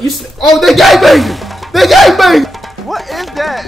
You oh, they gave me! They gave me! What is that?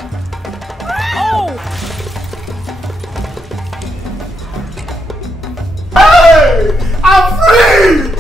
Oh! Hey! I'm free!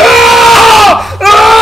Ah! Ah!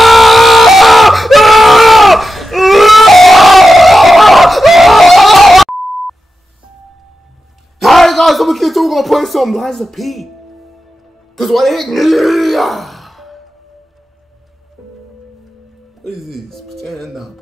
Ah! Alright guys, I'm gonna get to we're gonna play some Lies of P. Cause what the heck? What is this? Put your hand down.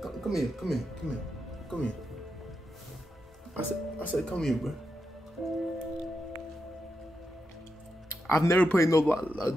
Come, come here, come here, come here, come here. I said, I said, come here, bro. I've never played no. Uh,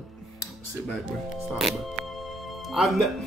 sit back, bro. Stop, bro. I've never.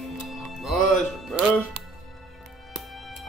Gosh, bro.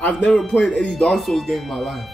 I've never played any Dark Souls game in my life.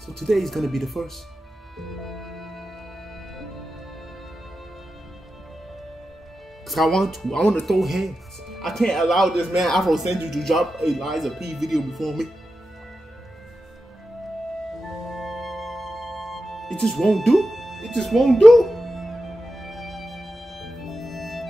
So today is gonna be the first. Cause I want to. I want to throw hands. I can't allow this man Afro Senju to drop a of P video before me. It just won't do. It just won't do.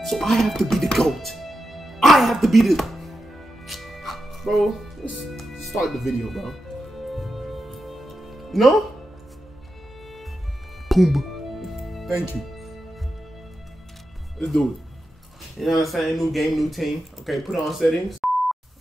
So I have to be the goat. I have to be the bro. Let's start the video, bro. No? Pumbaa. Thank you. Let's do it. You know what I'm saying? New game, new team. Okay, put on settings.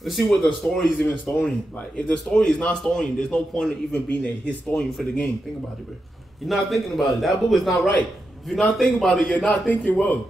Let's see what the story is even storing. Like, if the story is not storing, there's no point in even being a historian for the game. Think about it, bro. You're not thinking about it. That book is not right. If you're not thinking about it, you're not thinking well.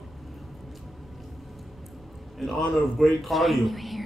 In honor of great Can you cardio.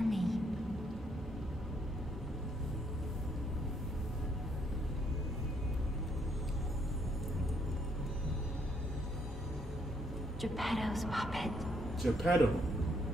Geppetto's puppet, Geppetto.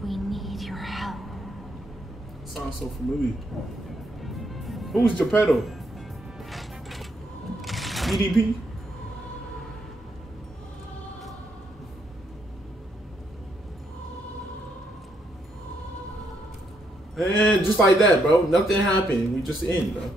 we need your help. Sounds so familiar. Who's Geppetto? EDP? And just like that, bro. Nothing happened. We just in, bro.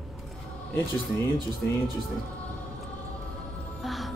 Interesting, interesting, interesting. Ah,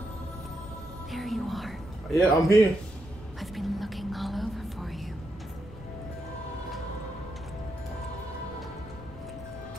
there you are. Yeah, I'm here.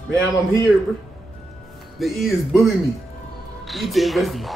Man, I'm here, bro. The E is bullying me. E to investigate.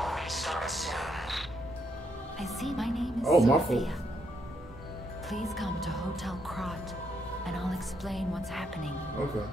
I see my name is Oh, my Sophia. fault. Please come to Hotel Krat, and I'll explain what's happening. Okay.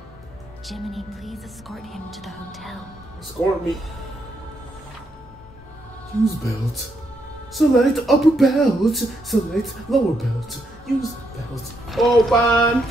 Jiminy, please escort him to the hotel. Escort me. Use belt. Select upper belt. Select lower belt. Use belt. Oh, Open.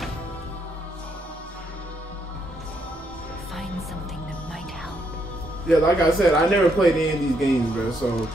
Yeah, like I said, I never played any of these games, bro. So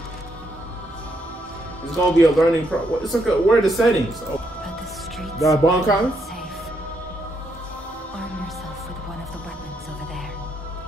it's gonna be a learning pro. It's like a, where are the settings? Oh, But the streets Got bonkai? safe. Arm yourself with one of the weapons over there.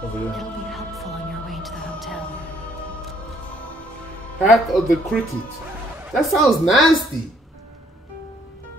over there. It'll be helpful on your way to the hotel. Path of the cricket. That sounds nasty,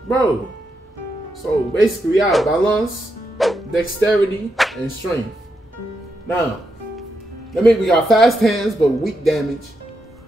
bro. So basically, we have balance, dexterity, and strength. Now, that means we got fast hands but weak damage.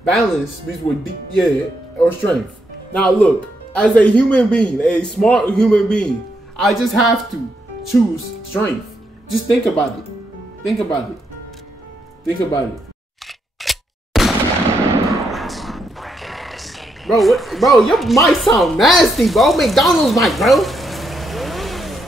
Balance means we're deep, yeah, or strength. Now look, as a human being, a smart human being, I just have to choose strength. Just think about it. Think about it. Think about it. Bro, what, bro, your mic sound nasty, bro. McDonald's mic, bro.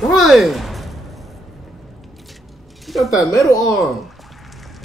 Run. You got that metal arm.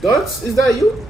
Guts, is that you?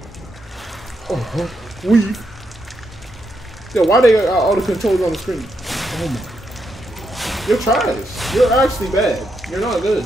Oh, weave. Yeah, why they got all the controls on the screen? Oh my. You're trash. You're actually bad. You're not good.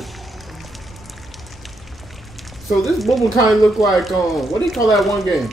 So this bubble kind of look like um, what do you call that one game?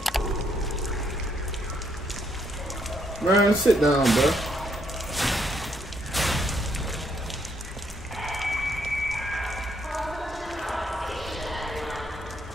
Man, sit down, bro.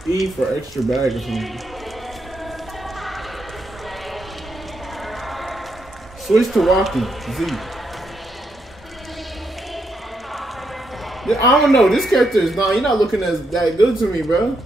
E for extra bag or something. Switch to walking. Z. I don't know. This character is not. You're not looking as that good to me, bro.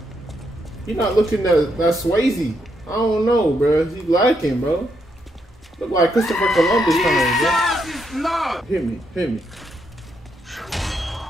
You're not looking that that Swayze. I don't know, bro. You lacking, bro. Look like Christopher Columbus time, bro. Jesus is Lord. Hit me, hit me.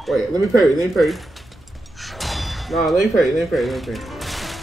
Wait, let me parry, let me parry. Nah, let me parry, let me parry, let me parry.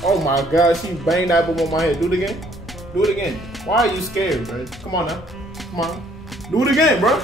Oh my god, she banged that boom on my head. Do it again. Do it again. Why are you scared, bro? Come on now. Come on. Do it again, bro.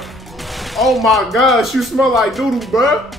Oh my gosh, you smell like doodle, bro.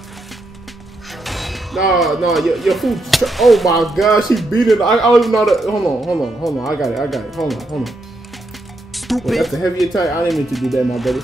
Nah, nah, your, your food. Oh my gosh, she beat it. I, I don't even know that. Hold on, hold on, hold on. I got it, I got it. Hold on, hold on. Wait, that's a heavy attack. I didn't mean to do that, my brother.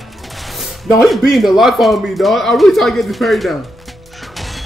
No, he beating the life out of me, dog. I really try to get this parry down.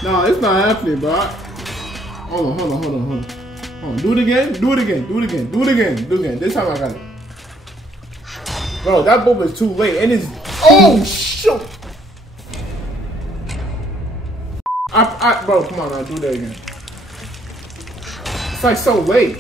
No, it's not happening, bro. Hold on, hold on, hold on, hold on. Hold on. Do it again. Do it again. Do it again. Do it again. Do it again. This time I got it. Bro, that bulb is too late. And it's. Oh, shoot. I, I, bro, come on, I'll do that again. It's like so late.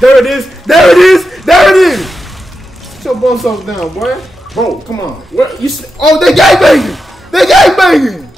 There it is. There it is. There it is. Put your self down, boy. Bro, come on. What you? Oh, they gang banging. They gang banging.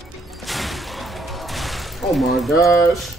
Oh my gosh.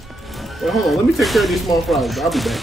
Wait, hold on. Let me take care of these small fries. I'll be back.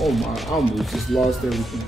Oh my, I almost just lost everything.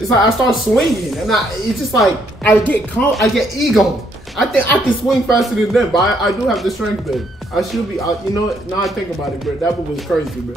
It's like I start swinging, and I it's just like I get calm, I get ego. I think I can swing faster than them, but I, I do have the strength, babe. I should be. I, you know, now I think about it, bro. That was crazy, bro.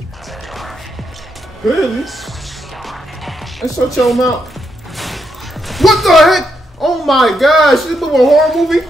Really? Let's shut your mouth. What the heck? Oh my gosh, this movie a horror movie?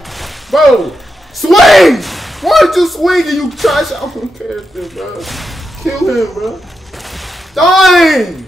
Bro, swing! Why did you swing and you trash from character, bro? Kill him, bro. Dang!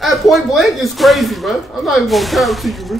At point blank is crazy, bro. I'm not even gonna count to you, bro.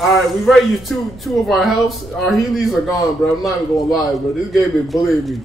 Alright, we ready you two two of our healths. Our healies are gone, bro. I'm not even gonna lie, bro. This game been bullying me.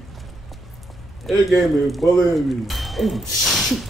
This game been bullying me. Oh shoot.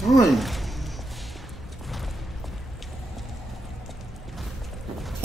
Dang.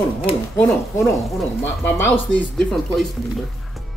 Hold on, hold on, hold on, hold on, hold on. My, my mouse needs different placement, bro.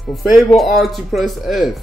For Fable R, you press F.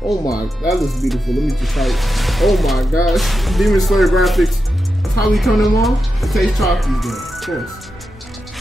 Oh my, that looks beautiful. Let me just type. Oh my gosh, Demon Slayer graphics. That's how we turn them on. It takes Chalkies then, of course.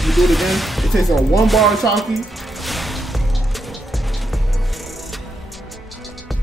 You do it again. It takes a one bar of Chalkies.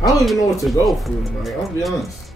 I don't even know what to go for. Like, I'll be honest.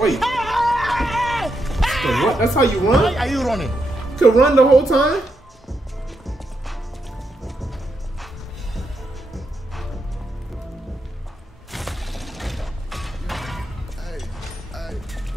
Wait. What? That's how you run? Why are you running? You could run the whole time?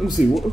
Let me see. What?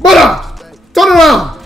Brother! Turn around!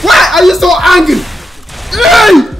Why are you so angry? Hey!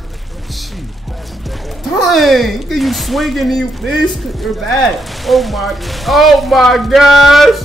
Dang! Look at you swinging you this. You're bad. Oh my. Oh my gosh!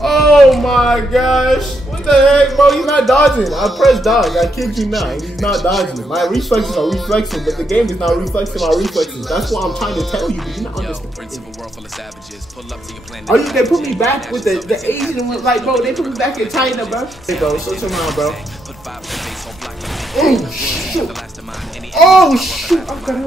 Oh my gosh! The heck, bro? He's not dodging. I pressed dodge. I kid you not. He's not dodging. My reflexes are reflexing, but the game is not reflexing my reflexes. That's what I'm trying to tell you. But you're not understanding. prince of a world full of savages. Pull up to your planet. Oh, you, they put me back with the, the Asian one. Like, bro, they put me back in China, bro. Hey, bro, your mouth, bro. Put five in the face black. Oh, shoot. The last of mine. Any Oh, shoot. I got him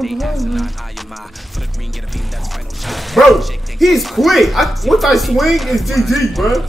behind I am I. For the green, get a beam that's final shot. Bro, he's quick. I, once I swing, it's GG, bro.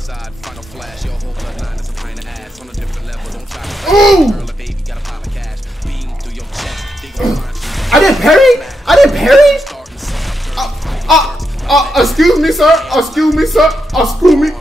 You. I didn't parry? I didn't parry? Uh, uh, uh, excuse me, sir. Excuse me, sir. Excuse me.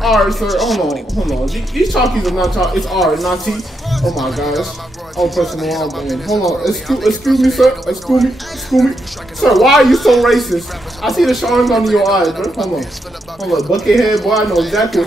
Alright, sir. Hold on. Hold on. These chalkies are not chalk. It's R, not T. Oh my gosh. I'm pressing the wrong button. Hold on. Excuse, excuse me, sir. Excuse me. Excuse me. Sir, why are you so racist? I see the shards under your eyes, bro. Hold on. Hold on. Buckethead, boy. I know exactly.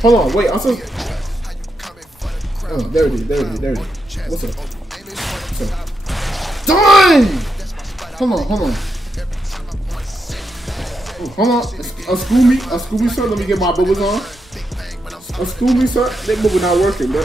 Hold on. Wait. I'm so. Oh, there it is. There it is. There it is. What's up? What's up? Done! Hold on, hold on. Ooh, Hold on. A school me, a school me, sir. Let me get my bubbles on. A school me, sir. That bubble not working, bro.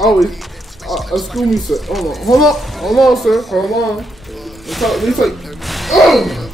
Oh, it's, uh, a school me, sir. Hold on, hold on, hold on, sir. Hold on. Let me me talk. Oh!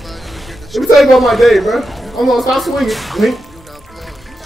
Let me tell you about my day, bro. Hold on, stop swinging. Blink.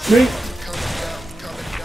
Blink.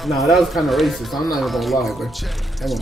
Nah, that was kind of racist. I'm not even gonna lie, bro. Hold on.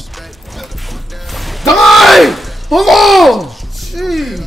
Die! Hold on! Jeez.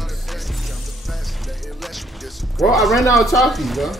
Well, I ran out of chalky, bro.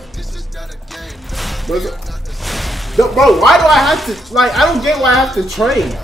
The- bro, why do I have to like? I don't get why I have to trade.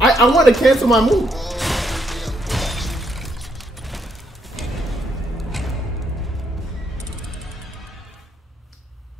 I, I want to cancel my move.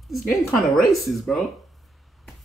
This game kind of racist, bro.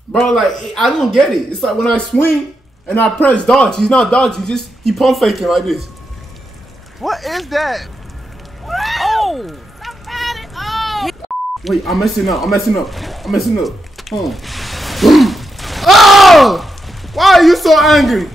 Bro, like I don't get it. It's like when I swing and I press dodge, he's not dodging. He just he pump faking like this. What is that? Oh! oh! Wait, I'm messing up. I'm messing up. I'm messing up. Hold on. oh! Why are you so angry?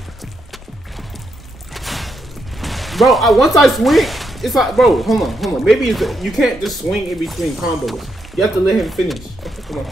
Bro, I, once I swing, it's like, bro, hold on, hold on. Maybe it's, you can't just swing in between combos. You have to let him finish. Come on.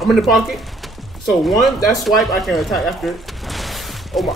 I'm in the pocket. So one, that swipe, I can attack after. Oh my.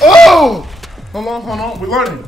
Oh! Hold on, hold on. We're learning.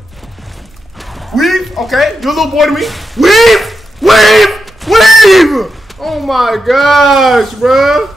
Weave, okay. You're a little boy to me. Weave! Weave! Weave! Oh my gosh, bro.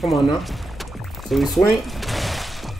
Come on now. So we swing,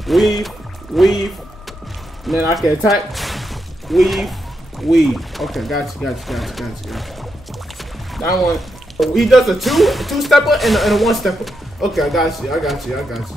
weave, weave, and then I can attack, weave, weave. Okay, got you, got you, got you, got you, got you. That one, oh, he does a two, two stepper and a, and a one stepper. Okay, I got you, I got you, I got you.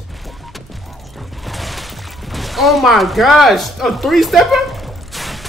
Oh my gosh, a three stepper?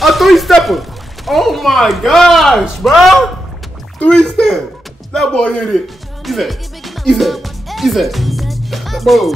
A three stepper. Oh my gosh, bro. Three step. That boy hit it. He said, he said, he said, bro.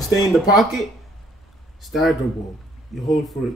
Stay in the pocket, Stagger staggerable. You hold for it.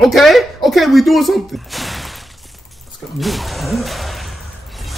Okay, okay, we doing something. Let's go.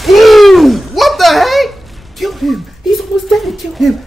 Ooh, what the heck? Kill him. He's almost dead. Kill him.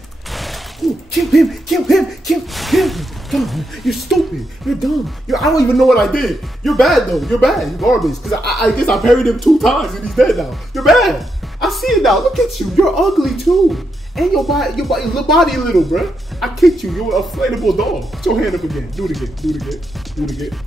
Ooh, kill him. Kill him. Kill him. Dumb. You're stupid. You're dumb. You're, I don't even know what I did. You're bad though. You're bad. You're garbage. Cause I, I guess I parried him two times and he's dead now. You're bad. I see it now. Look at you. You're ugly too. And your body, your body, your body little, bruh. I kicked you. You're a inflatable dog. Put your hand up again. Do it again. Do it again. Do it again.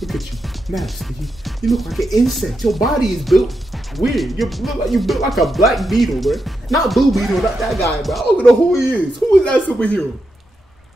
Look at you, nasty. You look like an insect. Your body is built weird. You look like you built like a black beetle, bro. Not blue beetle, not that guy, bro. I don't know who he is. Who is that superhero?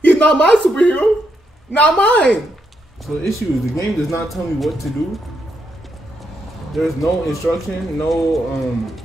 He's not my superhero. Not mine. So the issue is the game does not tell me what to do. There's no instruction, no um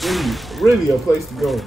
really, really a place to go.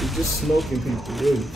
It's just smoking people, really.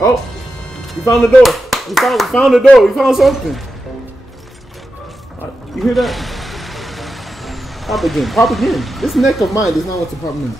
Oh, we found the door. We found, we found the door. We found something. Alright, you hear that? Pop again. Pop again. This neck of mine does not want to pop in.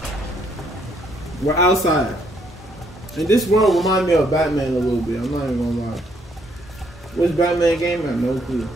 We're outside. And this world reminds me of Batman a little bit. I'm not even gonna lie. Which Batman game? I have no clue.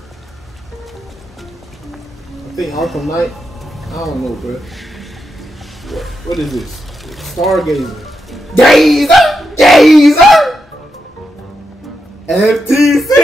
I think Arkham Knight. I don't know, bro. What, what is this? Stargazer. Gazer! Gazer! FTC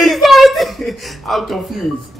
I'm confused.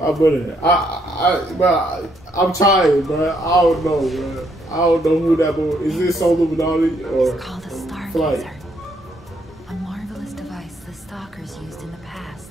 I'm gonna. I, I, bro, I'm trying, bro. I don't know, bro. I don't know who that boy is. This Illuminati or It's called a Flight? A marvelous device the stalkers used in the past.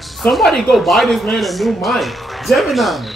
Somebody go buy this man a new mic. Gemini.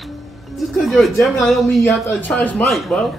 Just because you're a Gemini don't mean you have to trash mic, bro.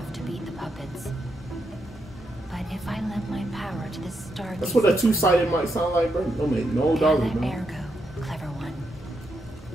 That's what a two-sided might sound like, bro. Don't make no dollars, bro. Ergo, clever one.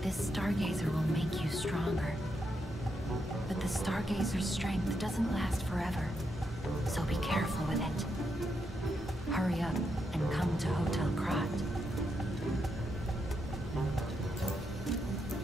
This stargazer will make you stronger. But the stargazer's strength doesn't last forever. So be careful with it. Hurry up and come to Hotel Krat.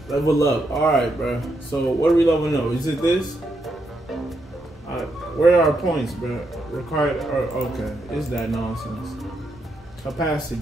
Level up. All right, bro. So what are we leveling up? Is it this? Alright, where are our points, bro? Required. Or, okay, it's that nonsense. Capacity.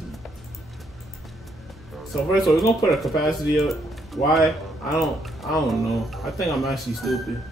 So first of all, we're gonna put a capacity up. Why? I don't. I don't know. I think I'm actually stupid.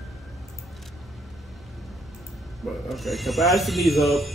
But okay, capacity is up.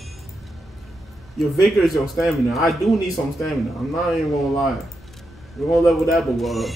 Your vigor is your stamina. I do need some stamina. I'm not even gonna lie. We're gonna level that but up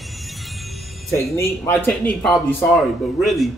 technique. My technique probably sorry, but really,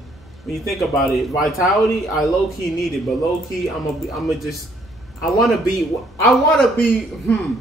when you think about it, vitality I low key need it, but low key I'm a I'm a just I want to be I want to be hmm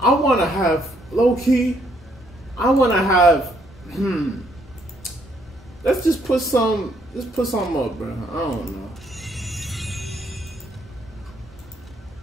I want to have low key I want to have hmm let's just put some let's put some up, bro. I don't know.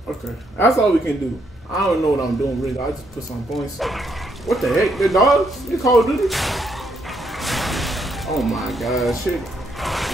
Okay, that's all we can do. I don't know what I'm doing really. I just put some points. What the heck? The dogs? You Call of Duty? Oh my god, shit.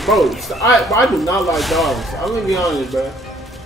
Bro, I, I do not like dogs. I'm gonna be honest, bro.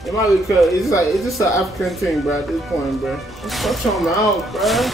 It might be because it's like it's just an African thing, bro. At this point, bro. Touch them out, bro.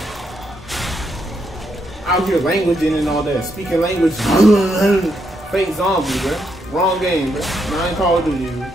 Out here languaging and all that, speaking language. Fake zombie, bro. Wrong game, bro. I ain't Call of Duty. Bro.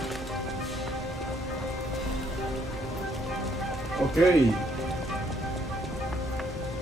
Okay.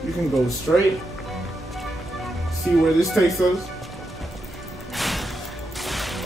You can go straight. See where this takes us.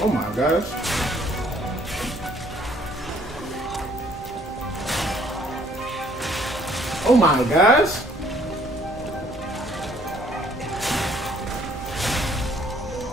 Oh my gosh. Oh my gosh.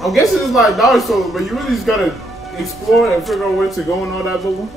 I'm guessing it's like Dark Souls, but you really just gotta explore and figure out where to go and all that bubble.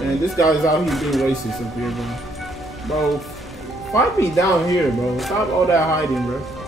And this guy's out here being racist up here, bro. Bro, fight me down here, bro. Stop all that hiding, bro.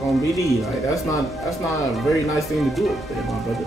On BD, like that's not that's not a very nice thing to do there, my brother.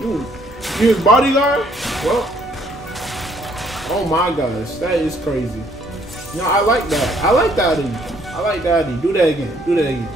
You, you his bodyguard? Well, oh my gosh, that is crazy. You know, I like that. I like that. In I like that. In Do that again. Do that again.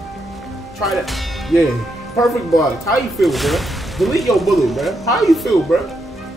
Try that. Yeah, perfect block. How you feel, bro? Delete your bullet, bro. How you feel, bro?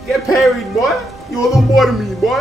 Get parried, boy. You a little more than me, boy.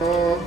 Uh,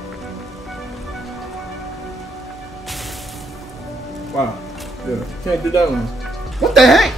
wow. Yeah, can't do that one. What the heck?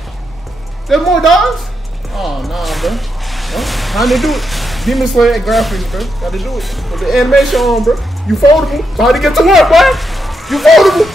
There's more dogs? Oh, nah, bro. Well, time to do it. Demon Slayer graphics, bro. Gotta do it. Put the animation on, bro. You foldable. About to get to work, boy. You foldable.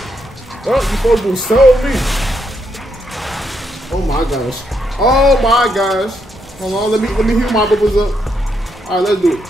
Bro, you foldable so me. Oh my gosh. Oh my gosh. Hold on, let me let me heal my bubbles up. Alright, let's do it.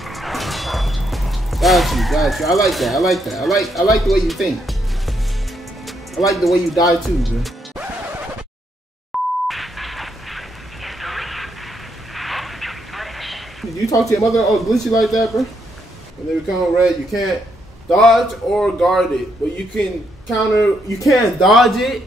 Got you, got you. I like that. I like that. I like I like the way you think. I like the way you die too, bro. You talk to your mother oh glitchy like that, bro? When they become red, you can't dodge or guard it, but you can counter. You can't dodge it.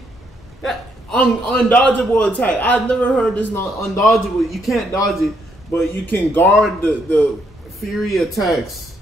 That un, undodgeable attack. I've never heard this non undodgeable. You can't dodge it, but you can guard the the fury attacks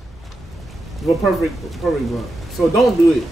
with perfect perfect block. So don't do it.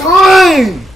Time.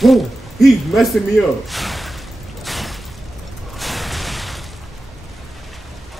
Boom. He's messing me up.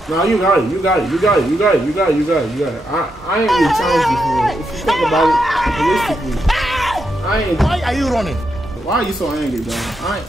No, you got it. You got it. You got it. You got it. You got it. You got it. You got it. I, I ain't really challenge you for it. If you think about it realistically, I ain't. Why are you running? Why are you so angry, bro? I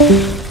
ain't.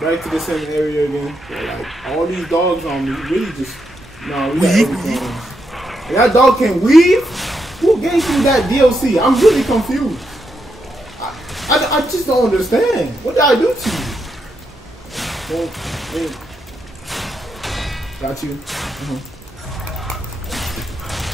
Back to the same area again. Like all these dogs on me, really just no. We. And that dog can weave. Who gave you that DLC? I'm really confused. I, I, I just don't understand. What did I do to you? Got you. Uh-huh.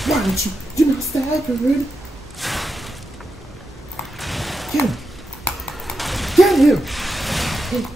Why don't you? You're not staggered. Get him. Get him. Um,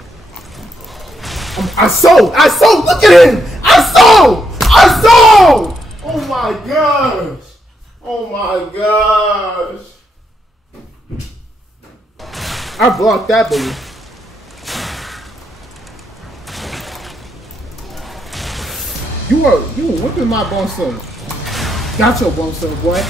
I saw. I saw. Look at him. I saw. I saw. Oh my gosh. Oh my gosh. I blocked that baby. You are you were whipping my bone son. Got your bone son, boy.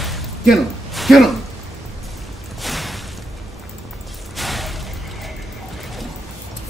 Get him. Get him.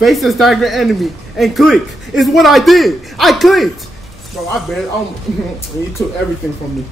Face this stagger enemy and click is what I did. I clicked. Bro, I bet I'm he took everything from me.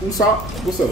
What's up? What's up?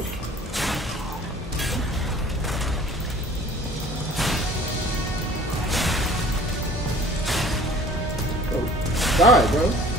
Oh, die, bro.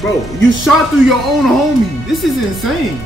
Bro, you shot through your own homie. This is insane.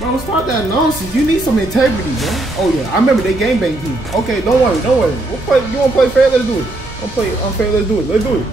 Bro, stop that nonsense. You need some integrity, bro. Oh yeah, I remember they game bang team. Okay, don't worry, don't worry. We'll play. You want to play fair? Let's do it. Don't play unfair. Let's do it. Let's do it.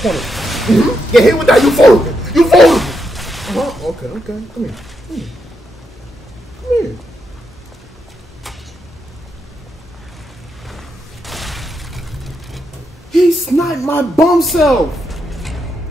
Corner. Mm-hmm. Get hit with that. You fold. You fold. Uh huh. Okay. Okay. Come here. Come here. Come here. He sniped my bum self.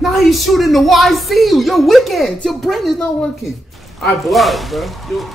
Now he's shooting the. I you. You're wicked. Your brain is not working. I blocked, bro. You,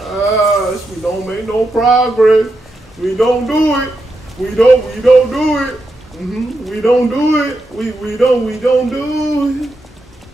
uh, we don't make no progress. We don't do it. We don't. We don't do it. Mm-hmm. We don't do it. We we don't. We don't do it.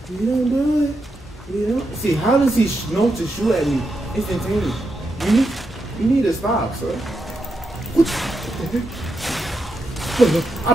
We don't do it. We don't. See, how does he sh- know to shoot at me instantaneously? You need, you need to stop, sir. Heck? I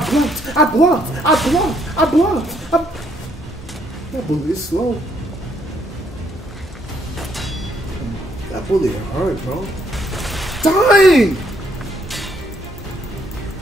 blocked. I blocked. That bullet is slow. That bullet hurt, bro. Dying!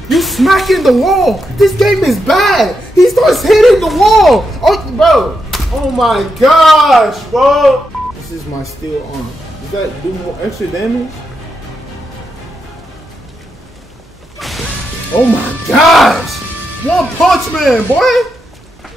You smacking the wall. This game is bad. He starts hitting the wall. Oh, bro. Oh my gosh, bro. This is my steel arm. Does that do more extra damage? Oh my gosh! One Punch Man, boy!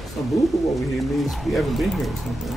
Some boo boo over here means we haven't been here or something.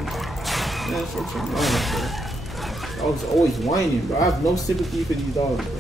Man, a bro. Dogs always whining, bro. I have no sympathy for these dogs, bro.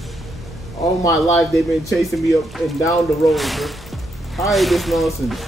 All my life they've been chasing me up and down the road, bro. This nonsense.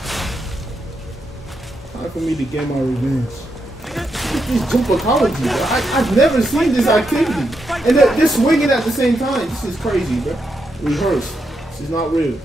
Time for me to get my revenge. This jumpacology, bro. I, I've never seen this activity. And they're, they're swinging at the same time. This is crazy, bro. Rehearse. This is not real.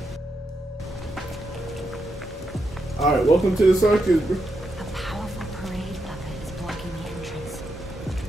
Alright, welcome to the circus, bro. A powerful parade puppet is blocking the entrance.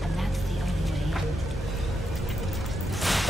And that's the only way in.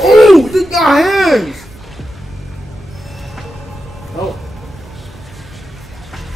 Oh, this got hands! Oh.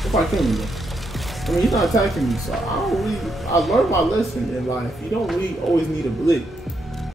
If I kill him. I mean, he's not attacking me, so I don't really. I learned my lesson in life. You don't really always need a blick.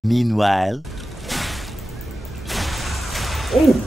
Meanwhile, Oh!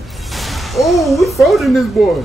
Oh, we folding this boy!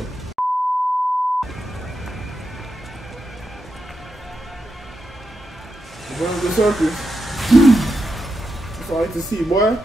To the circus. That's all I like to see, boy.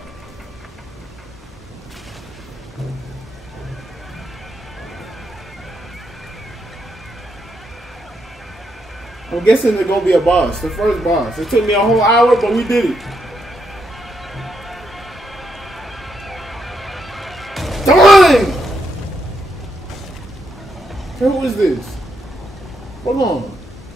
I'm guessing there's gonna be a boss, the first boss. It took me a whole hour, but we did it.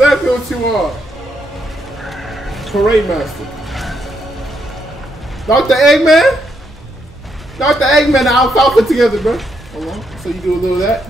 Exactly what you are. Parade Master. Dr. Eggman? Dr. Eggman and Alfalfa together, bro. Hold on. So you do a little of that.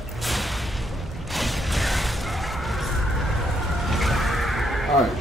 Alright.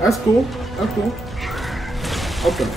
That's cool. That's cool. Okay.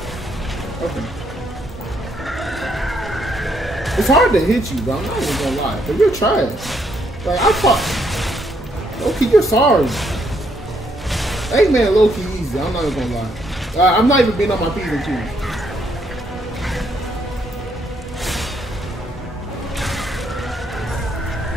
Okay. It's hard to hit you, bro. I'm not even gonna lie. But you're trash. Like, I. Low key, you're sorry. Eggman low key easy. I'm not even gonna lie. Uh, I'm not even being on my P's and Q's.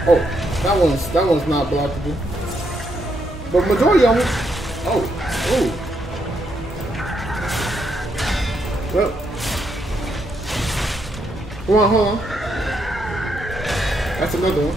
Oh, that one's that one's not blockable. But majority of them. Oh, oh. Well. Come on, hold on. That's another one.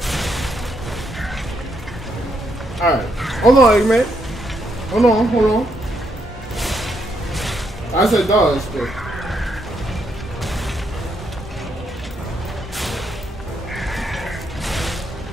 Alright. Hold on, Eggman. Hold on, hold on. I said but.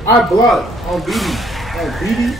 I blocked on BD. On BD.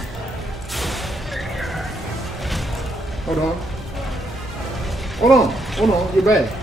Hold on. Hold on. Hold on. You're back.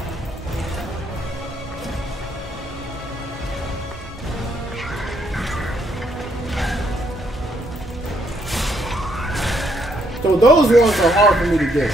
So those ones are hard for me to get.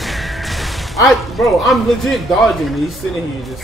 I, bro, I'm legit dodging. He's sitting here just.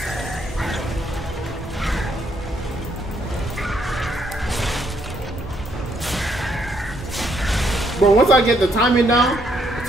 Bro, once I get the timing down, it's.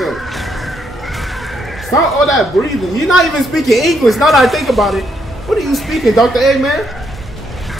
Stop all that breathing. You're not even speaking English. Now that I think about it, what are you speaking, Dr. Eggman?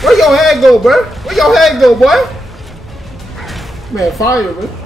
Where your head go, bro? Where your head go, boy? Man, fire, bro.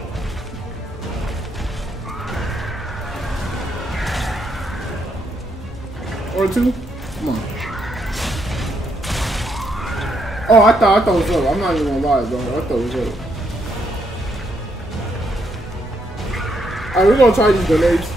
Or two. Come on. Oh, I thought I thought it was up. I'm not even gonna lie, bro. I thought it was up. Alright, we're gonna try these grenades.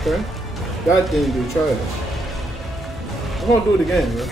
Okay. That thing do trash. I'm gonna do it again, bro.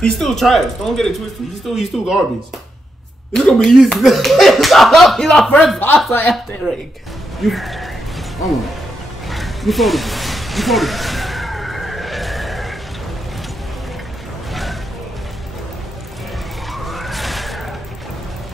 He's still trash. Don't get it twisted. He's still he's still garbage. This is gonna be easy. it's not be my first boss I have to rank. You on. You foldable. You foldable.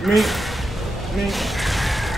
Me, me.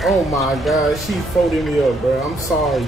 Oh my god, she folded me up, bro. I'm sorry.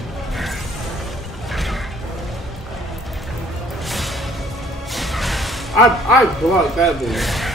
I I blocked that bitch.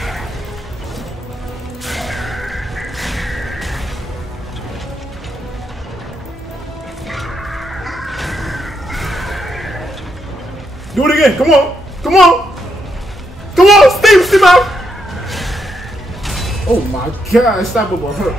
Do it again. Come on. Come on. Come on, Steve, Steve out. Oh my god, stop it, hurt.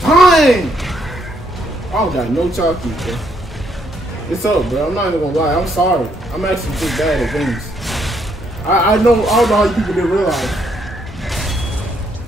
Fine. I don't got no chalky, bro. It's up, bro. I'm not even gonna lie. I'm sorry. I'm actually just bad at games. I, I know I don't know how you people didn't realize.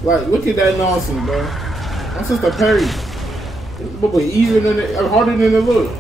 Like, look at that nonsense, bro. That's just a parry. But but easier than it, harder than it look.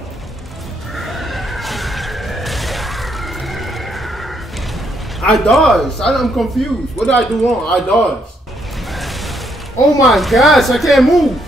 I dodged. I, I'm confused. What did I do wrong? I dodged. Oh my gosh, I can't move.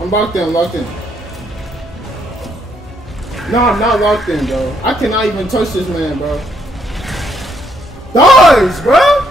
I'm locked in, locked in. No, I'm not locked in, bro. I cannot even touch this man, bro. Dodge, bro!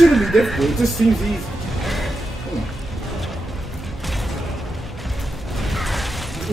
Shouldn't be difficult, it just seems easy. Hmm.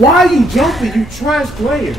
Why are you jumping, you trash player?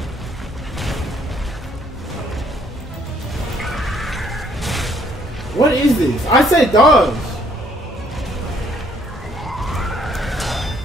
What is this? I said dodge.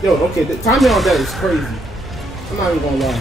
Yo, okay, the timing on that is crazy. I'm not even gonna lie.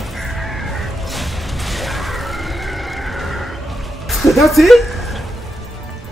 That's it?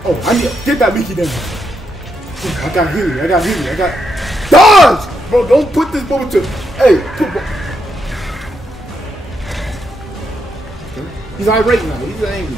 Oh, I need get that Mickey down. I got Healy, I got Healy, I got dodge, bro. Don't put this moment to. Hey, put. He's irate now. He's angry.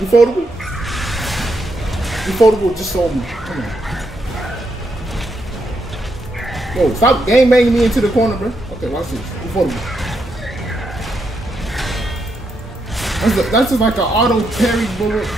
You foldable? You foldable? Just show me. Come on. Whoa, stop game banging me into the corner, bro. Okay, watch this. You foldable. That's, a, that's just like an auto parry bullet.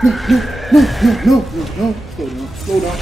No, no, no, no, no, no. Slow down, slow down.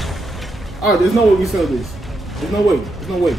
Alright, there's no way we sell this. There's no way. There's no way.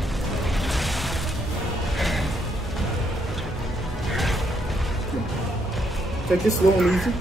Take this slow and easy.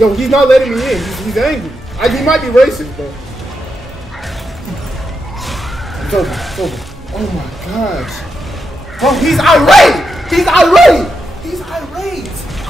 Yo, he's not letting me in. He's, he's angry. I, he might be racist, bro. It's over. It's over. Oh my gosh. Oh, he's irate! He's irate!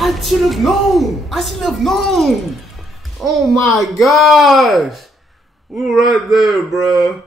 I should have known! I should have known! Oh my gosh! We were right there, bro.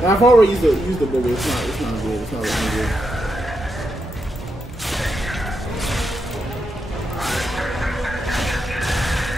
Now, I've already used the, used the bubble. It's not, it's not good. It's not looking good.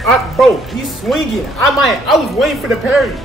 I, bro, he's swinging. I might. I was waiting for the parry.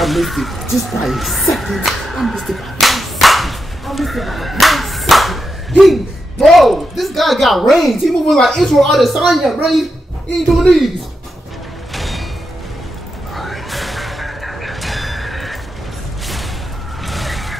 I missed it just by a second. I missed it by one second. I missed it by one second. He, bro, this guy got range. He moving like Israel Adesanya, bro. He, he ain't doing these.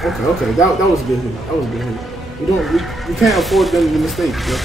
Okay, okay, that, that was a good hit. That was a good hit. We don't, we, we can't afford them to mistake, bro.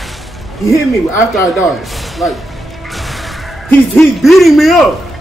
He hit me after I dodged. Like, he's he's beating me up.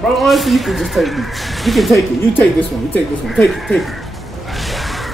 Bro, honestly, you can just take me. You can take it. You take this one. You take this one. Take it. Take it.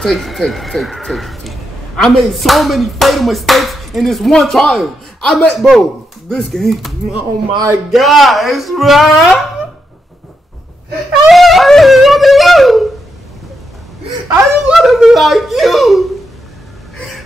Take it. Take it. Take it. Take it. Take it. I made so many fatal mistakes in this one trial. I met, bro, this game. Oh my gosh, bro. I just want to be like you.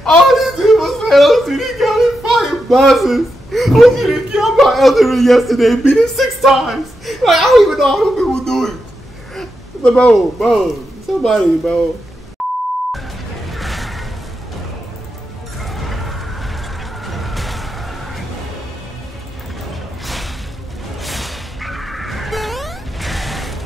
All these people say OCD got me fighting bosses. OCD killed my elderly yesterday, beat him six times. Like, I don't even know how people do it. But bro, bro, somebody, bro.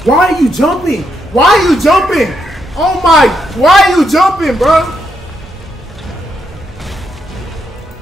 Why are you jumping? Why are you jumping? Oh my, why are you jumping, bro?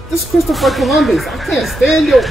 This is Christopher Columbus. I can't stand your.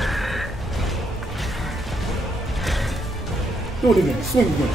Do it again. Swing again.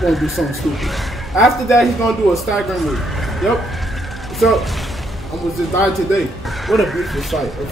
Gonna do something stupid. After that, he's gonna do a staggering move. Yep. So, I'm gonna just die today. What a beautiful sight of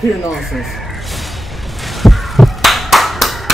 pure nonsense.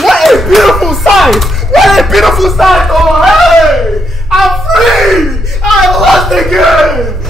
What a beautiful sight! What a beautiful sight! Oh, hey! I'm free! I lost again!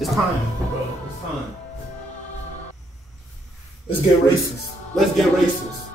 It's time, Let's get racist. Let's get racist.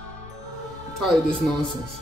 I'm tired of this nonsense.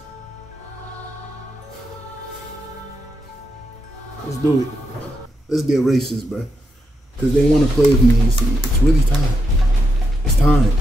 Let's do it. Let's get racist, bro. Because they want to play with me. It's, it's really time. It's time.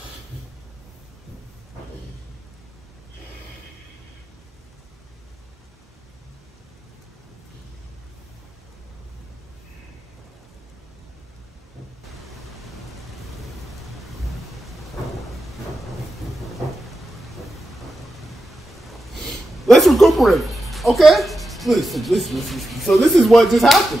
Okay? listen, listen, listen. So this is what just happened.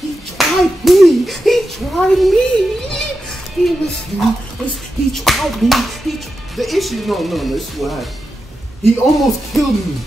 He tried me. He tried me. He was, he was, he tried me. He, tr- the issue, no, no, no, this is what happened. He almost killed me.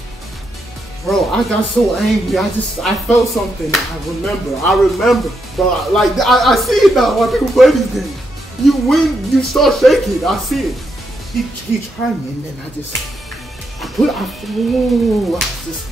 Bro, I got so angry. I just, I felt something. I remember. I remember. But like, I, I see it now when people play these games. You win, you start shaking. I see it. He, he tried me, and then I just, I ooh, just,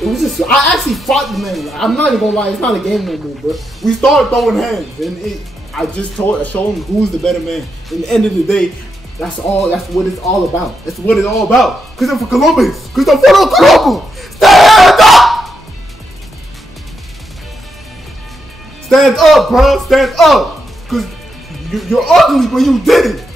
was just, I actually fought the man. Like, I'm not even gonna lie, it's not a game no more, bro. We started throwing hands, and it, I just told, I showed him who's the better man. In the end of the day, that's all. That's what it's all about. That's what it's all about. Cause I'm for Columbus. Cause I'm for Columbus. Stand up. Stand up, bro. Stand up. Cause you, you're ugly, but you did it.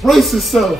Brace yourself.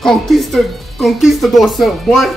Conquista, conquistador self, boy.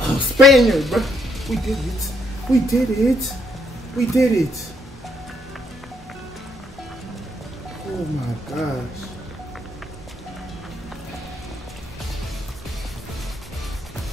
Oh, Spaniard, bro. We did it. We did it. We did it. Oh my gosh.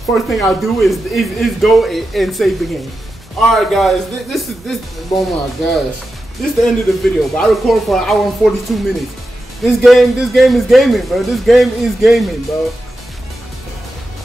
First thing I'll do is is, is go and, save the game. All right, guys. This, this is this. Oh my gosh. This is the end of the video. But I recorded for an hour and 42 minutes. This game, this game is gaming, bro. This game is gaming, bro.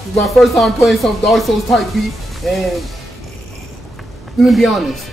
Is my first time playing some Dark Souls type beat, and let me be honest.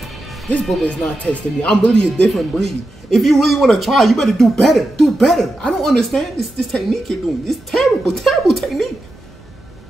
This book is not testing me. I'm really a different breed. If you really want to try, you better do better. Do better. I don't understand this this technique you're doing. It's terrible, terrible technique.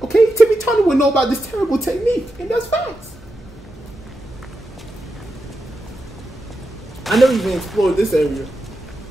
Okay, Timmy Tony would know about this terrible technique, and that's facts. I never even explored this area.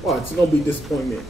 Watch, it's gonna be disappointment.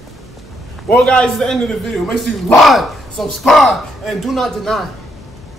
Well, guys, it's the end of the video. Make sure you like, subscribe, and do not deny.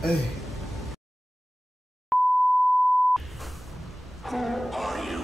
Hey. Are you?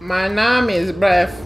My name is Breath.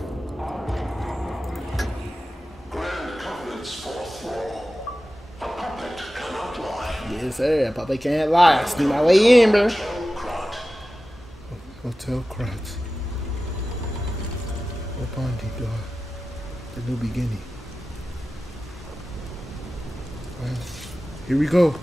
Yes, sir. A Puppet can't lie. I Sneak my way in, bro. Hotel Krat. Open the door. The new beginning. Well, here we go.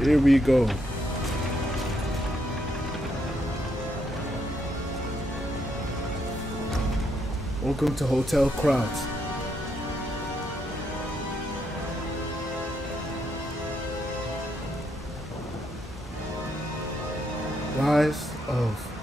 Here we go. Welcome to Hotel Krat. Rise of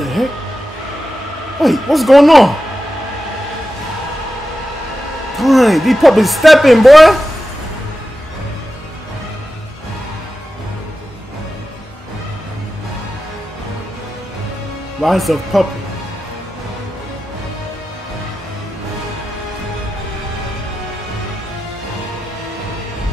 the heck? Wait, what's going on? Dang, these puppies stepping, boy. Rise of puppy.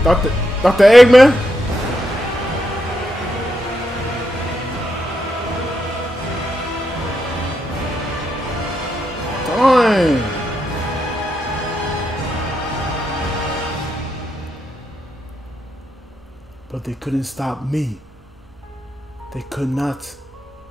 Dr. Dr. Eggman? Couldn't stop me. They could not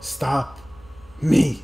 stop me.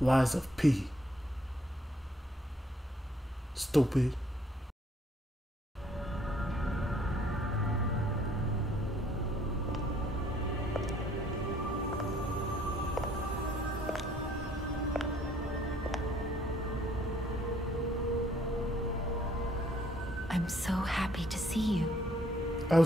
Lies of P. Stupid.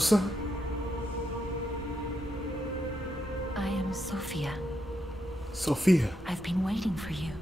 Elsa? I am Sophia. Sophia. I've been waiting for you.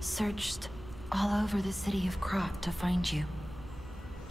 Searched all over the city of Krat to find you.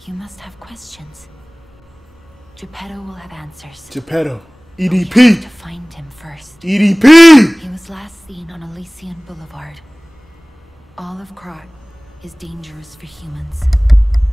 You must have questions. Geppetto will have answers. Geppetto. EDP. to find him first. EDP. He was last seen on Elysian Boulevard. All of Krat is dangerous for humans.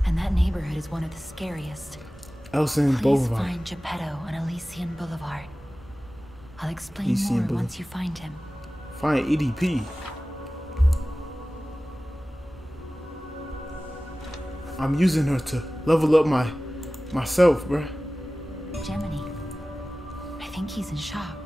And that neighborhood is one of the scariest. Elsa and Please Boulevard. find Geppetto on Elysian Boulevard. I'll explain Elysian more Boule- once you find him. Find EDP. I'm using her to level up my myself, bruh. Gemini. I think he's in shock.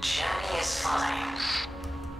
Gemini is fine.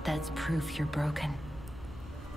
That's proof you're broken.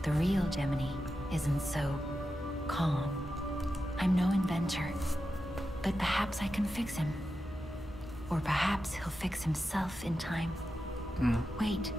The real Gemini isn't so calm. I'm no inventor, but perhaps I can fix him. Or perhaps he'll fix himself in time. Hmm. Wait,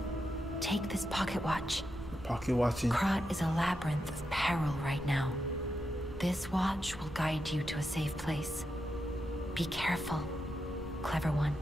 take this pocket watch. Pocket watching. Krat is a labyrinth of peril right now. This watch will guide you to a safe place. Be careful, clever one.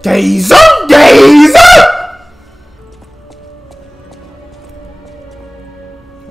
Days up, days.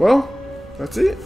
Well, that's it.